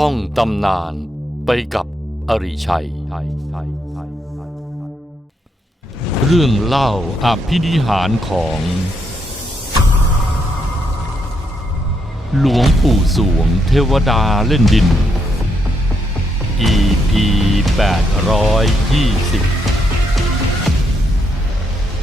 ท่องตำนานไปกับอริชัย เรื่องเล่าอภินิหารของ หลวงปู่สวงเทวดาเล่นดิน EP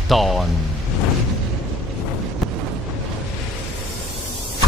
820 ตอน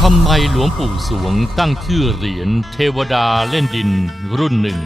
ทำไมหลวงปู่สวงตั้งชื่อเหรียญเทวดาเล่นดินรุ่นหนึ่ง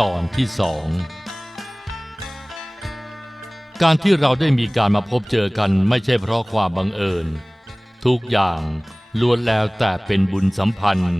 ตอนที่สอง การที่เราได้มีการมาพบเจอกันไม่ใช่เพราะความบังเอิญ ทุกอย่างล้วนแล้วแต่เป็นบุญสัมพันธ์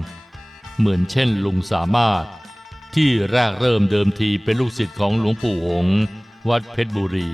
เหมือนเช่นลุงสามารถ ที่แรกเริ่มเดิมทีเป็นลูกศิษย์ของหลวงปู่หง วัดเพชรบุรี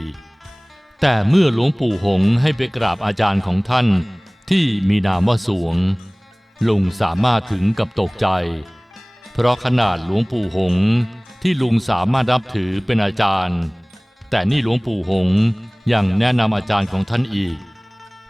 แต่เมื่อหลวงปู่หงให้ไปกราบอาจารย์ของท่าน ที่มีนามว่าสวง ลุงสามารถถึงกับตกใจ เพราะขนาดหลวงปู่หงส์ที่ลุงสามารถรับถือเป็นอาจารย์ แต่นี่หลวงปู่หงส์ยังแนะนำอาจารย์ของท่านอีก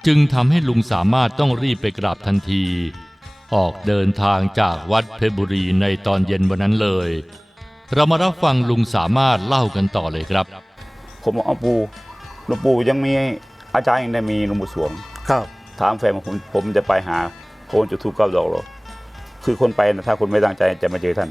จึงทำให้ลุงสามารถต้องรีบไปกราบทันที ออกเดินทางจากวัดเพชรบุรีในตอนเย็นวันนั้นเลย เรามารับฟังลุงสามารถเล่ากันต่อเลยครับ ผมบอกเอาปู่หลวงปู่ยังมีอาจารย์ยังได้มีหลวงปู่สวงครับ ถามแฟนผมผมจะไปหาโคนจุดทูบเก้าดอกหรอกคือคนไปนะถ้าคนไม่ตั้งใจจะมาเจอท่าน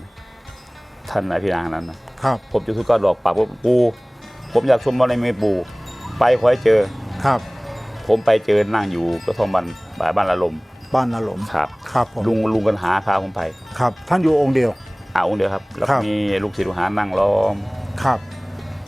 ท่านนายพี่นางนั้นนะครับ ผมจุดทูบเก้าดอกปากว่าปู่ผมอยากชมอะไรไม่ปู่ไปขอให้เจอครับ ผมไปเจอนั่งอยู่กระท่อมบ้านบ่ายบ้านละลมบ้านนาหลมครับครับผมลุงลุงกันหาพาผมไปครับ ท่านอยู่องค์เดียวอ่าองค์เดียวครับแล้วครับมีลูกศิษย์ลูกหานั่งล้อมครับ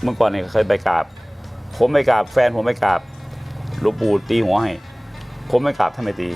เมื่อก่อนเนี่ยเคยไปกราบ ผมไปกราบแฟนผมไปกราบหลวงปู่ตีหัวให้ ผมไม่กราบท่านไม่ตี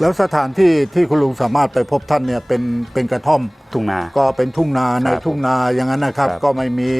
แล้วสถานที่ที่คุณลุงสามารถไปพบท่านเนี่ยเป็นเป็นกระท่อม ทุ่งนา ก็เป็นทุ่งนาในครับทุ่งนาอย่างนั้นนะครับ ครับก็ไม่มี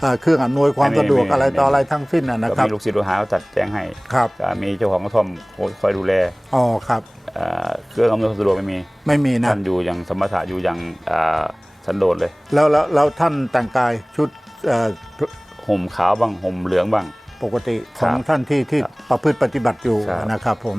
เอ่อเครื่องอำนวยความไม่มีสะดวกไม่มี อะไรต่อไม่มีอะไรทั้งสิ้นนะนะก็ครับมีลูกศิษย์ลูกหาเขาจัดแจงให้ครับก็มีเจ้าของกระท่อมคอยดูแลอ๋อครับ เอ่อเครื่องอำนวยความสะดวกไม่มีไม่มีนะท่านอยู่อย่างสมถะอยู่อย่างอ่าสันโดษเลยแล้วแล้วแล้วท่านแต่งกายชุดเอ่อห่มขาวบ้างห่มเหลืองบ้าง ปกติขครัอบงท่านที่ที่ครับประพฤติปฏิบัติอยู่ครับ นะครับผม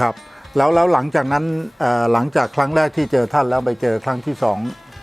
ครับแล้วแล้วหลังจากนั้นเอ่อหลังจากครั้งแรกที่เจอท่านแล้วไปเจอครั้งที่สอง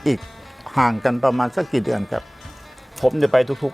อีกห่างกันประมาณสักกี่เดือนครับ ผมจะไปทุก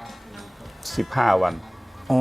ๆ 15 วันอ๋อ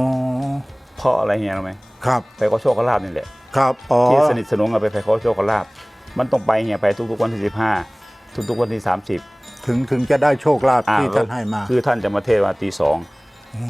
เพราะอะไรเงี้ยรู้ไหมครับไปขอโชคขอลาบนี่แหละครับอ๋อที่สนิทสนมกันไปไปขอโชคขอลาบมันต้องไปเงี้ยไปทุกๆวันที่ 15 ทุกๆวันที่ 30 ถึงถึงจะได้โชคลาภอ่ที่ท่านให้มา คือท่านจะมาเทศน์มาตีสอง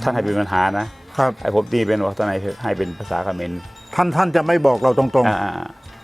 ท่านให้เป็นปัญหานะครับไอ้ผมตีเป็นว่าท่านให้ให้เป็นภาษาเขมร ท่านท่านจะไม่บอกเราตรงอ่าอ่า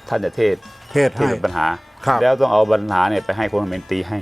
ท่านจะเทศน์ๆเทศเทศให้น์เป็นปัญหา ครับ แล้วต้องเอาปัญหาเนี่ยไปให้คนเขมรตีให้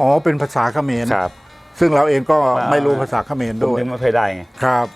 อ๋อเป็นภาษาเขมรครับ ซึ่งเราเองก็อ่า ไม่รู้ภาษาเขมรผมด้วยถึงไม่เคยได้ไงครับ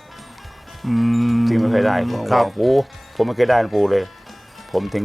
อืมถึงไม่เคยได้ผมครับบอกปูผมไม่เคยได้นะปูเลย ผมถึง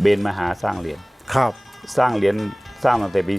เบนมาหาสร้างเหรียญครับสร้างเหรียญสร้างตั้งแต่ปี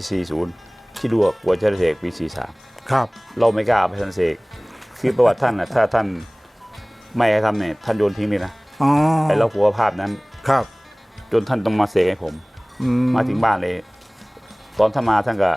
40 ที่ดูว่ากว่าจะเสกปี 43 ครับ เราไม่กล้าเอาไปทันเสกคือประวัติท่านนะถ้าท่าน ไม่ให้ทำเนี่ยท่านโยนทิ้งเลยนะอ๋อแต่เรากลัวภาพนั้น ครับ จนท่านต้องมาเสกให้ผม อืมาถึงบ้านเลย ตอนท่านมาท่านก็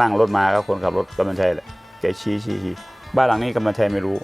นั่งรถมาก็คนขับรถกำมันชัยแหละแกชี้ชี้ชี้บ้านหลังนี้กำมันชัยไม่รู้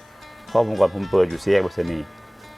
เพราะผมก่อนผมเปิดอยู่เสียกบัษนีย์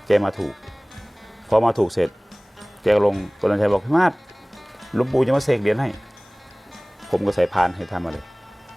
แกมาถูก พอมาถูกเสร็จ แกก็ลงกำมันชัยบอกพี่มาศหลวงปู่จะมาเสกเหรียญให้ ผมก็ใส่พานให้ท่านมาเลย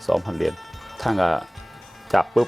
สองพันเหรียญท่านก็จับปุ๊บ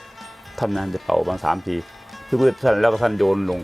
ท่านนั้นจะเป่าบางสามที พื้นท่านแล้วก็ท่านโยนลง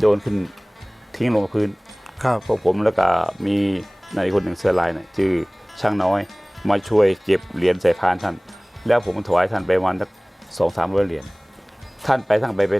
โยนขึ้นทิ้งลงกับพื้นครับพวกผมแล้วก็มีนายคนหนึ่งเสื้อลายเนี่ยชื่อช่างน้อย มาช่วยเก็บเหรียญใส่พานท่าน แล้วผมถวายท่านไปวันสักสองสามร้อยเหรียญท่านไปทั้งไปไป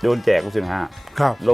โยนแจกลูกศิษย์ห้าครับโร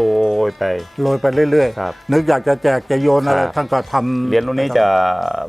ยไปโรยไปเรื่อยครับ ๆ นึกอยากจะแจกจะโยนอะไรครับ ท่านก็ทำเหรียญรุ่นนี้จะ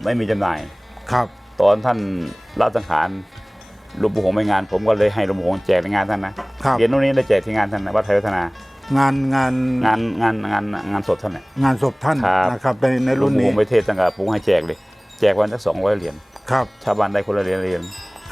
ไม่มีจำหน่าย ครับ ตอนท่านรับสังขาร หลวงปู่หงส์ไปงาน ผมก็เลยให้หลวงปู่หงส์แจกในงานท่านนะครับ เหรียญรุ่นนี้ได้แจกที่งานท่านนะวัดไทยวัฒนางานงานงานงานงานงานสดท่านเนี่ยงานศพท่านครับ นะครับในในหลวรุ่งนปู่หนี้งส์ไปเทศน์ตั้งแต่ผมให้แจกเลย แจกวันสักสองร้อยเหรียญครับชาวบ้านได้คนละเหรียญเหรียญ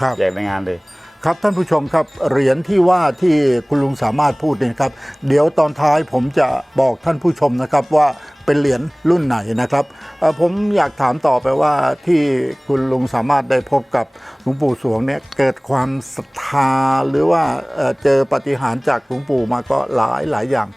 ครับแจกในงานเลย ครับท่านผู้ชมครับเหรียญที่ว่าที่คุณลุงสามารถพูดเนี่ยนะครับ เดี๋ยวตอนท้ายผมจะบอกท่านผู้ชมนะครับว่าเป็นเหรียญรุ่นไหนนะครับเอ่อผมอยากถามต่อไปว่าที่คุณลุงสามารถได้พบกับหลวงปู่สวงเนี่ยเกิดความศรัทธาหรือว่าเอ่อเจอปาฏิหารย์จากหลวงปู่มาก็หลายหลายอย่าง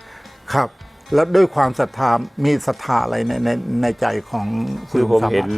ครับ แล้วด้วยความศรัทธามีศรัทธาอะไรในในในใจของณคือลุงผมสาารถเห็น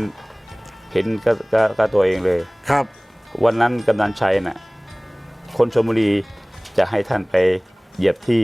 เห็นก็ก็ก็ตัวเองเลยครับ วันนั้นกำนันชัยน่ะ คนชลบุรีจะให้ท่านไปเหยียบที่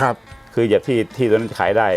ครับ คือเหยียบที่ที่ตัวนั้นขายได้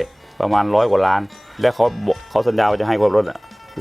ประมาณร้อยกว่าล้าน แล้วเขาบอกเขาสัญญาว่าจะให้ความรถอะ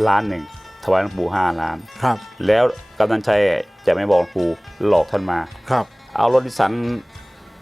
ล้านหนึ่งถวายหลวงปู่ห้าล้าน ครับ แล้วกำนันชัยจะไม่บอกหลวงปู่หลอกท่านมา ครับ เอารถดิสัน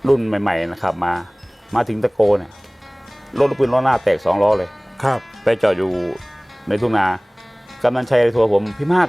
รุ่นใหม่ ๆ นะครับ มา มาถึงตะโกเนี่ยรถลูกปืนล้อหน้าแตกสองล้อเลย ครับ ไปจอดอยู่ในทุ่งนากำนันชัยโทรผมพี่มาศ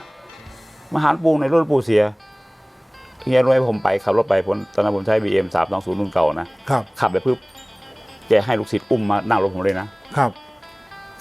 มาหาหลวงปู่ในรถหลวงปู่เสีย เฮียรวยผมไปขับรถไปผมตอนนั้นผมใช้บีเอ็มสามสองศูนย์รุ่นเก่านะครับ ขับไปปุ๊บแกให้ลูกศิษย์อุ้มมานั่งรถผมเลยนะ ครับ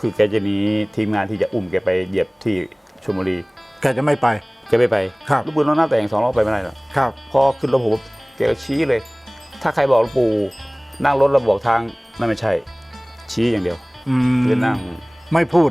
คือแกจะหนีทีมงานที่จะอุ้มแกไปเหยียบที่ชลบุรี แกจะไม่ไป แกไม่ไปครับ ลูกปืนล้อหน้าแตกสองล้อไปไม่ได้หรอกครับ พอขึ้นรถผมแกก็ชี้เลย ถ้าใครบอกหลวงปู่นั่งรถแล้วบอกทางนั่นไม่ใช่ ชี้อย่างเดียวอืมคือนั่ง ไม่พูด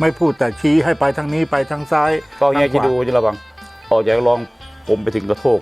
ไม่พูดแต่ชี้ให้ไปทางนี้ไปทางซ้ายก็แง่ทางขวาคิดดูจะระวังออกจากรอง ผมไปถึงกระโทก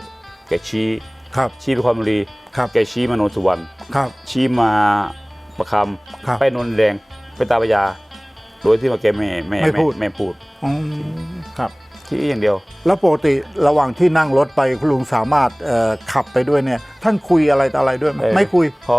แกชี้ครับ ชี้ไปความบุรีครับ แกชี้มาโนนสุวรรณครับ ชี้มาประคครับำไปโนนแดงไปตาปยา โดยที่ว่าแกไม่ไม่ไม่พูด ไม่พูดอืมครับ ชี้อย่างเดียว แล้วปกติระหว่างที่นั่งรถไปคุณลุงสามารถเอ่อขับไปด้วยเนี่ย ท่านคุยอะไรต่ออะไรด้วยไหมเออ ไม่คุยเพราะ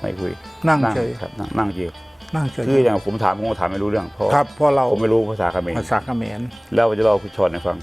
ไม่คุยนั่งเฉยครับนั่งนั่งเฉยนั่งเฉยคืออย่างผมถามผมก็ถามไม่รู้เรื่องเพราะครับเพราะเราผมไม่รู้ภาษาเขมรภาษาเขมรแล้วจะเล่าคุณชอนให้ฟัง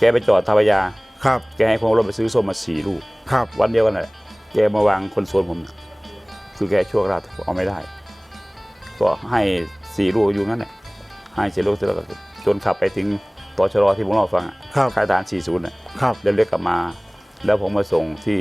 แกไปจอดทาปยา ครับ แกให้คนรถไปซื้อส้มมาสี่ลูก ครับ วันเดียวกันแหละแกมาวางคนสวนผมคือแกชั่วราชเอาไม่ได้ ก็ให้สี่ลูกอยู่งั้นแหละให้สี่ลูกเสร็จแล้วก็จนขับไปถึงตชรที่ผมเล่าให้ฟังอะครับ ค่ายทหาร40น่ะครับ เดินเรียกกลับมา แล้วผมมาส่งที่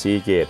ซีเกต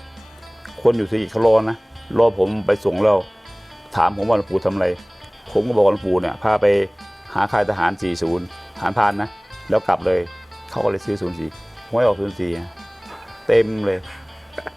คนอยู่ซีเกตเขารอนะรอผมไปส่งแล้วถามผมว่าหลวงปู่ทำอะไร ผมก็บอกว่าหลวงปู่เนี่ยพาไปหาค่ายทหาร40ฐานพรานนะ แล้วกลับเลยเขาก็เลยซื้อ04หวยออก04อะเต็มเลย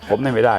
ผมได้ไม่ได้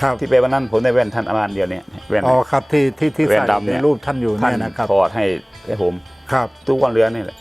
ครับที่ไปวันนั้นผมได้แว่นท่านอามาอันเดียวเนี่ยแว่น อ๋อครับที่ที่ที่แว่นใส่ดำเนี่ในย รูปท่านอยู่ท่านเนี่ยนะครับถอดให้ให้ผม ครับ ทุกวันเรือนนี่แหละ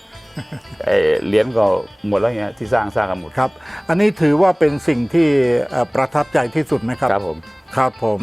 ไอ้เหรียญก็หมดแล้วเงี้ยที่สร้างสร้างกันหมดครับ อันนี้ถือว่าเป็นสิ่งที่เอ่อประทับใจที่สุดไหมครับ ครับผม ครับผม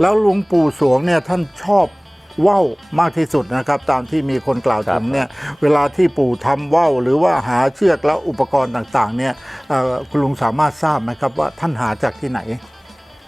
แล้วหลวงปู่สวงเนี่ยท่านชอบ ว่าวมากที่สุดนะครับ ตามที่มีคนกล่าวถึงเนี่ยเวลาที่ปู่ทำว่าวหรือว่าหาเชือกและอุปกรณ์ต่างๆเนี่ยเอ่อคุณลุงสามารถทราบไหมครับว่าท่านหาจากที่ไหน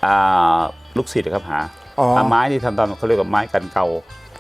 อ่าลูกศิษย์ครับหาอ๋ออาไม้ที่ทำตามเขาเรียกว่าไม้กันเกา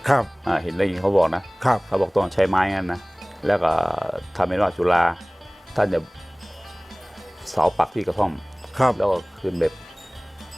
ครับอ่าเห็นได้ยินเขาบอกนะครับเขาบอกต้องใช้ไม้งั้นนะแล้วก็ทำในรอดจุฬาท่านจะเสาปักที่กระท่อมครับแล้วก็ขึ้นแบบ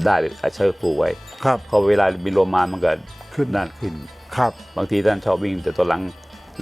ได้เลยเอาเชือกผูกไว้ ครับพอเวลาบินลมมามันก็ ขึ้นนั่นขึ้น ครับ บางทีท่านชอบวิ่ง แต่ตัวหลัง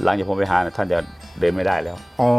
หลังจากผมไปหาเนี่ยท่านจะเดินไม่ได้แล้วอ๋อ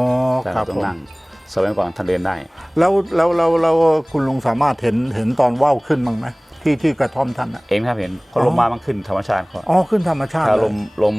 ท่านครับต้องผมนั่งสมัยก่อนท่านเดินได้ แล้วแล้วแล้วแล้วคุณลุงสามารถเห็นเห็นตอนว่าวขึ้นบ้างไหมที่ที่กระท่อมท่านอะเองครับเห็นพออ๋อลมมามันขึ้นธรรมชาติเขาอ๋อขึ้นธรรมชาติถ้าเลลย มลม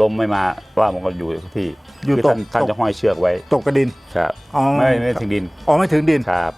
ลมไม่มาว่ามันก็อยู่ที่อยู่คือตกท่านท่านตก จะห้อยเชือกไว้ตกกระดินครับอ๋อไม่ไม่ถึงดินอ๋อไม่ถึงดิน ครับ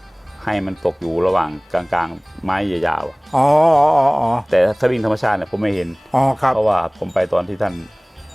ให้มันตกอยู่ระหว่างกลางๆ ไม้ยาวๆอะอ๋ออ๋ออ๋ออ๋อแต่ถ้าวิ่งธรรมชาติเนี่ยผมไม่เห็น อ๋อครับ เพราะว่าผมไปตอนที่ท่าน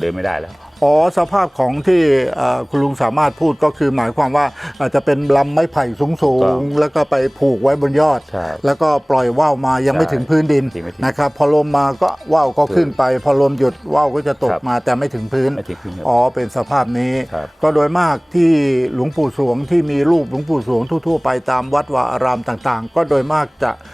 เดินไม่ได้แล้ว อ๋อสภาพของที่เอ่อคุณลุงสามารถพูดก็คือหมายความว่าอาจจะเป็นลำไม้ไผ่สูงถูกต้ๆองแล้วก็ไปผูกไว้บนยอด ใช่แล้วก็ปล่อยว่าวมายังไม่ใช่ถึงพื้นดินถึงไม่ถึงนะครับพอลมมาก็ว่าวก็ขึ้นไป พอลมหยุดว่าวก็จะตกครับมาแต่ไม่ถึงพื้นไม่ถึงพื้นครับอ๋อเป็นสภาพนี้ ครับ ก็โดยมากที่หลวงปู่สวงที่มีรูปหลวงปู่สวงทั่วๆไปตามวัดวาอารามต่างๆ ก็โดยมากจะ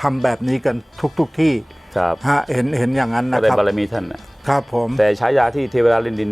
ทำแบบนี้กันทุกๆที่ครับฮะเห็นเห็นอย่างนั้นก็นะได้ครับ บารมีท่านน่ะ ครับผมแต่ฉายาที่เทวดาเล่นดิน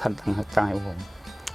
ท่านตั้งตั้งให้ผม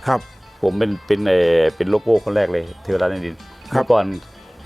ครับ ผมเป็นเป็นเออเป็นโลโก้คนแรกเลย เทวดาเดินดินครับ เมื่อก่อน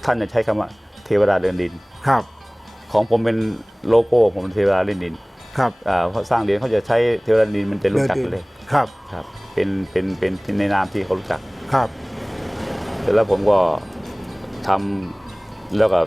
ท่านจะใช้คำว่าเทวดาเดินดิน ครับของผมเป็นโลโก้ผมเป็นเทวดาเดินดินครับอ่าเพราะสร้างเหรียญเขาจะใช้เทวดาเดินดินมันจะรู้จักเดิกันนดินเลยครับครับเป็นเป็นเป็นเป็นในนามที่เขารู้จัก ครับเสร็จแล้วผมก็ทำแล้วก็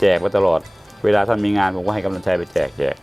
แจกไปตลอด เวลาท่านมีงานผมก็ให้กำลังใจไปแจกแจก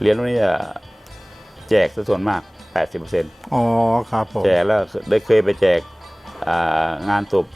เหรียญพวกนี้จะ แจกซะส่วนมาก 80%อ๋อครับผมแจกแล้วได้เคยไปแจกอ่างานศพ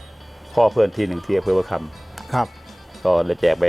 พ่อเพื่อนที่หนึ่งที่อำเภอประคครับำก็ได้แจกไป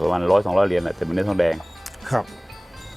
ประมาณร้อยสองร้อยเหรียญน่ะแต่เป็นเนื้อทองแดงครับ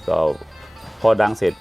ก็พอดังเสร็จ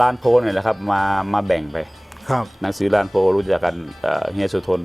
ร้านโพเนี่ยแหละครับ มามาแบ่งไปครับหนังสือร้านโพรู้จักกันเอ่อเฮียสุทน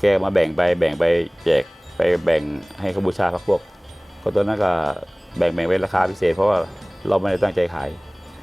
แกมาแบ่งไปแบ่งไปแจกไปแบ่งให้เขาบูชาพระพวก ก็ตอนนั้นก็แบ่งแบ่งไว้ราคาพิเศษ เพราะว่าเราไม่ได้ตั้งใจขาย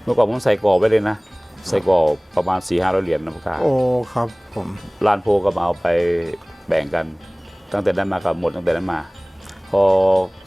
เมื่อก่อนผมใส่กรอบไว้เลยนะ ใส่กรอบประมาณ4ี่ห้าร้อยเหรียญนะพ่อค้าโอ้ครับผมร้านโพก็มาเอาไปแบ่งกัน ตั้งแต่นั้นมาก็หมดตั้งแต่นั้นมา พอ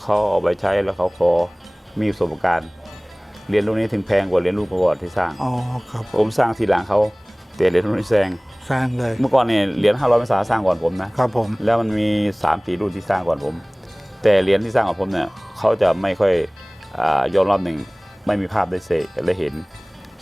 เขาเอาไปใช้แล้วเขาขอมีประสบการณ์เรียนรุ่นนี้ถึงแพงกว่าเรียนรุ่นก่อนที่สร้างอ๋อครับผผมมสร้างทีหลังเขาแต่เหรียญรุ่นนี้แซงแซงเลย เมื่อก่อนเนี่ยเหรียญห้าร้อยพรรษาสร้างก่อนผมนะครับผมแล้วมันมีสามสี่รุ่นที่สร้างก่อนผม แต่เหรียญที่สร้างก่อนผมเนี่ยเขาจะไม่ค่อยอายอมรับหนึ่ง ไม่มีภาพได้เสกได้เห็น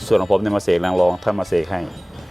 ส่วนของผมเนี่ยมาเสกนางรองท่านมาเสกให้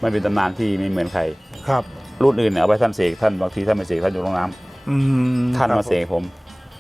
มันเป็นตำนานที่ไม่เหมือนใครครับ รุ่นอื่นเนี่ยเอาไปท่านเสกท่านบางทีท่านไม่เสกท่านอยู่โรงน้ำอืมท่านครับมาเสกผม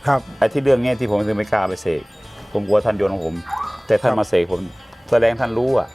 ครับ ไอ้ที่เรื่องเนี้ยที่ผมถึงไม่กล้าไปเสกผมกลัวท่านโยนของผม แต่ท่านครับ มาเสกผม แสดงท่านรู้อะ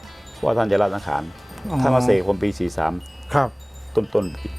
ว่าท่านจะรับสังขารอ๋อท่านมาเสกผมปี43ครับต้นต้นปี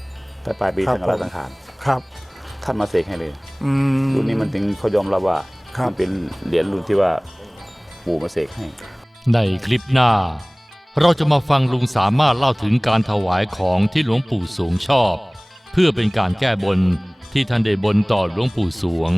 ปลายปลายปีครับท่านก็รับผม สังขารครับท่านมาเสกให้เลย อืม รุ่นนี้มันถึงเขายอมรับว่าครับ มันเป็นเหรียญรุ่นที่ว่า ปู่มาเสกให้ ในคลิปหน้า เราจะมาฟังลุงสามารถเล่าถึงการถวายของที่หลวงปู่สวงชอบ เพื่อเป็นการแก้บนที่ท่านได้บนต่อหลวงปู่สวง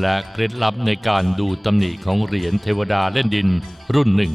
และเคล็ดลับในการดูตำหนิของเหรียญเทวดาเล่นดินรุ่นหนึ่ง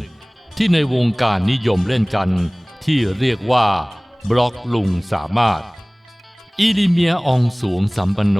ที่ในวงการนิยมเล่นกัน ที่เรียกว่า บล็อกลุงสามารถ อิลิเมียอองสวงสัมปันโน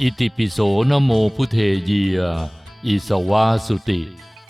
อิติปิโสนโมพุเทเยีย อิสวาสุติ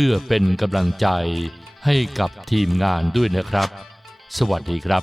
พื่อเป็นกำลังใจให้กับทีมงานด้วยนะครับ สวัสดีครับ